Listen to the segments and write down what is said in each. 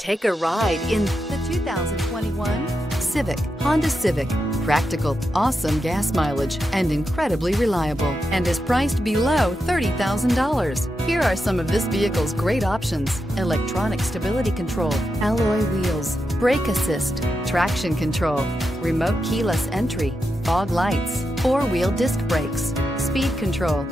Take a ride in the 2021 Civic, Honda Civic. Practical, awesome gas mileage, and incredibly reliable, and is priced below $30,000. Here are some of this vehicle's great options. Electronic stability control, alloy wheels, brake assist, traction control, remote keyless entry, fog lights, four-wheel disc brakes, speed control,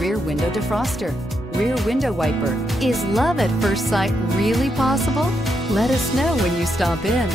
rear window defroster, rear window wiper. Is love at first sight really possible? Let us know when you stop in.